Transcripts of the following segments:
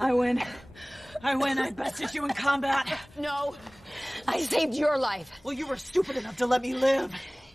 I win. I win. I bested you in combat. No, I saved your life. Well, you were stupid enough to let me live.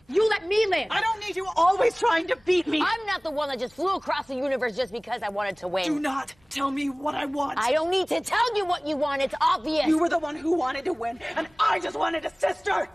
You let me live. I don't need you always trying to beat me. I'm not the one that just flew across the universe just because I wanted to win. Do not tell me what I want. I don't need to tell you what you want. It's obvious. You were the one who wanted to win, and I just wanted a sister.